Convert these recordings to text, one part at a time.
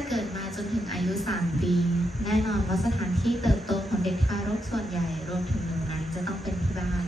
แต่เกิดมาจนถึงอายุ 3 ปี แน่นอนว่าสถานที่เติบโตของเด็กทารกส่วนใหญ่รวมถึงหนูนั้นจะต้องเป็นที่บ้าน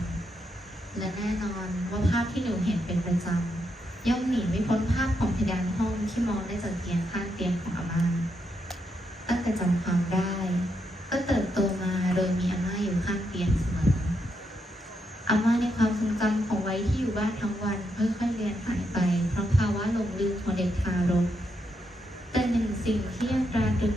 และแน่นอนว่าภาพที่หนูเห็นเป็นประจำย่อมหนีไม่พ้นภาพของเพดานห้องที่มองได้จากเตียงข้างเตียงของอาม่าตั้งแต่จำความได้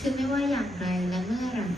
คือไม่ว่าอย่างไรและเมื่อไหร่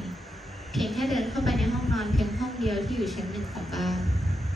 เพียงแค่เดินเข้าไปในห้องนอนเพียงห้องเดียวที่อยู่ชั้นหนึ่งของบ้าน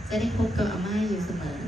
จะได้พบกับอาม่าอยู่เสมอ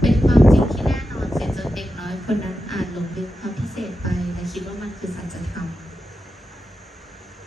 เป็นความจริงที่แน่นอนเสียจนเด็กน้อยคนนั้นอาจหลงลืมความพิเศษไปและคิดว่ามันคือสัจธรรม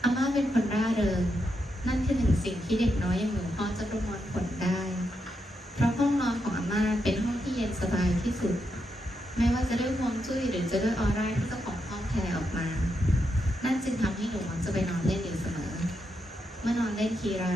อาม่าเป็นคนร่าเริงนั่นคือหนึ่งสิ่งที่เด็กน้อยอย่างหนูพอจะประมวลผลได้ เพราะห้องนอนของอาม่าเป็นห้องที่เย็นสบายที่สุด ไม่ว่าจะด้วยฮวงจุ้ยหรือจะด้วยออร่า ทีไร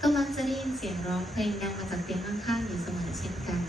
ก็มักจะได้ยินเสียงร้องเพลงดังมาจากเตียงข้างๆอยู่เสมอเช่นกัน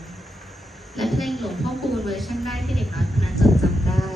และเพลงหลวงพ่อคูณเวอร์ชันแรกที่เด็กน้อยคนนั้นจดจำได้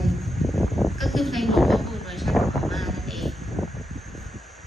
ก็คือเพลงหลวงพ่อคูณเวอร์ชันของอาม่านั่นเอง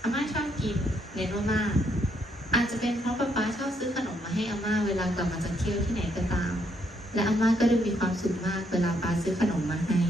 อาม่าชอบกินเน้นว่ามากอาจจะเป็นเพราะป๊าป๊าชอบซื้อขนมมาให้อาม่าเวลากลับมาจากเที่ยวที่ไหนก็ตาม และอาม่าก็ดูมีความสุขมากเวลาป๊าซื้อขนมมาให้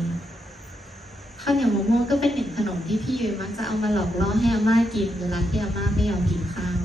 าวเหนียวมะม่วงก็เป็นหนึ่งขนมที่พี่ยุ้ยมักจะเอามาหลอกล่อให้อาม่ากินเวลาที่อาม่าไม่ยอมกินข้าว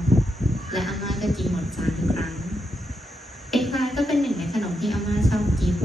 และอาม่าก็กินหมดจานทุกครั้งเอกลาก็เป็นหนึ่งในขนมที่อาม่าชอบกิน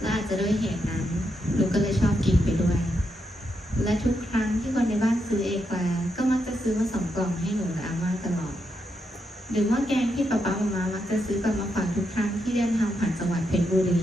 และอาจจะด้วยเหตุนั้นหนูก็เลยชอบกินไปด้วย และทุกครั้งที่คนในบ้านซื้อเอกลาก็มักจะซื้อมาสองกล่องให้หนูและอาม่าตลอด หรือว่าแกงที่ป๊าป๊ามามามักจะซื้อกลับมาฝากทุกครั้งที่เดินทางผ่านจังหวัดเพชรบุรี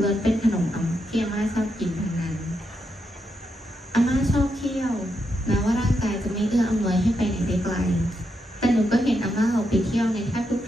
ล้วนเป็นขนมอำที่อาม่าชอบกินทั้งนั้น อาม่าชอบเที่ยว แม้ว่าร่างกายจะไม่เอื้ออำนวยให้ไปไหนได้ไกล แต่หนูก็เอาม่าออกไปเที่ยวในแทบทุก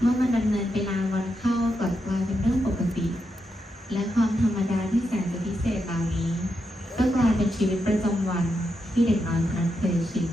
เมื่อมันดำเนินไปนานวันเข้ากลับกลายเป็นเรื่องปกติ และความธรรมดาที่แสนจะพิเศษเหล่านี้ ก็กลายเป็นชีวิตประจำวันที่เด็กน้อยคนนั้นเคยชิน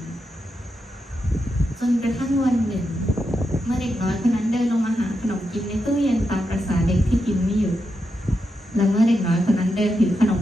จนกระทั่งวันหนึ่ง เมื่อเด็กน้อยคนนั้นเดินลงมาหาขนมกินในตู้เย็นตามประษาเด็กที่กินไม่หยุดและเมื่อเด็กน้อยคนนั้นเดินถือขนม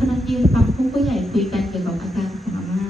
พนักยืนฟังผู้ผู้ใหญ่คุยกันเกี่ยวกับอาการของอาม่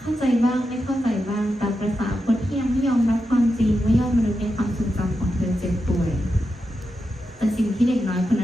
เข้าใจบ้างไม่เข้าใจบ้างตามประษาคนที่ยังไม่ยอมรับความจริงว่ายอดมนุษย์ในความทรงจำของเธอเจ็บป่วย แต่สิ่งที่เด็กน้อยคนนั้น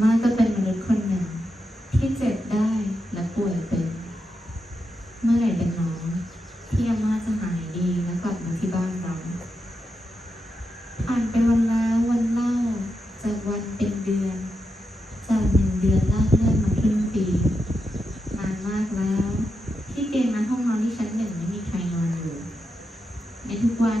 วัน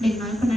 เด็กน้อยค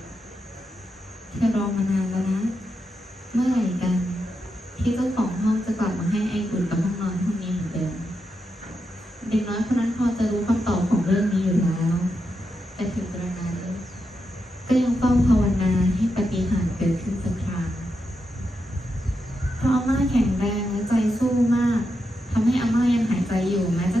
可以我们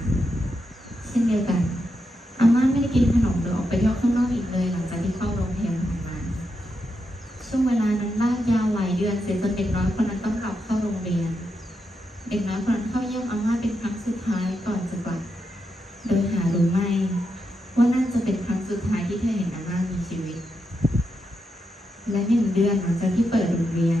อนหลังจากที่เปิดโรงเรียน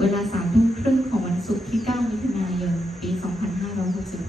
เวลาสามทุ่มครึ่งของวันศุกร์ที่ 9 มิถุนายน ปี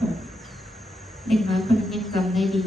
2566 เด็กน้อยคนนี้ยังจำได้ดี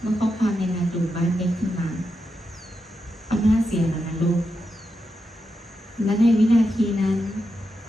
เมื่อข้อความในงานดูดบ้านเด็กขึ้นมาอำนาจเสียแล้วนะลูกและในวินาทีนั้น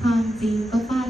ความจริงก็ฟา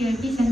给陛下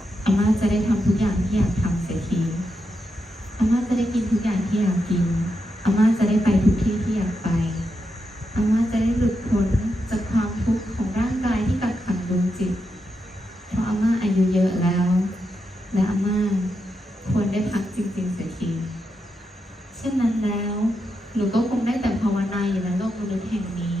แห่งนี้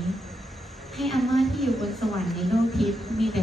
ให้อาม่าที่อยู่บนสวรรค์ในโลกทิพย์มีแต่